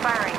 Firing.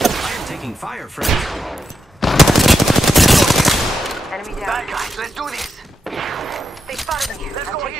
I am taking fire, friends. Enemy down. Bad guys, let's do this. They spotted me. Let's I'm go taking-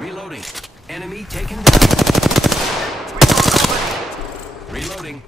Reloading. Enemy taken down. Company. Reloading.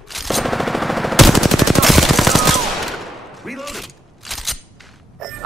Reloading.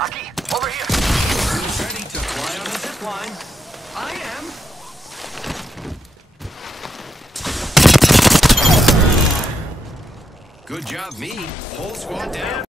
Aki, over here. Who's ready to fly on the zip line? I am. Good job, me. Whole squad down.